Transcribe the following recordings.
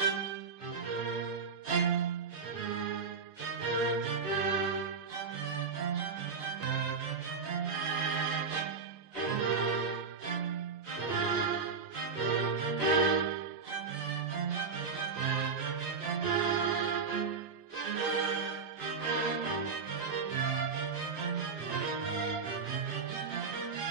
you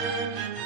Música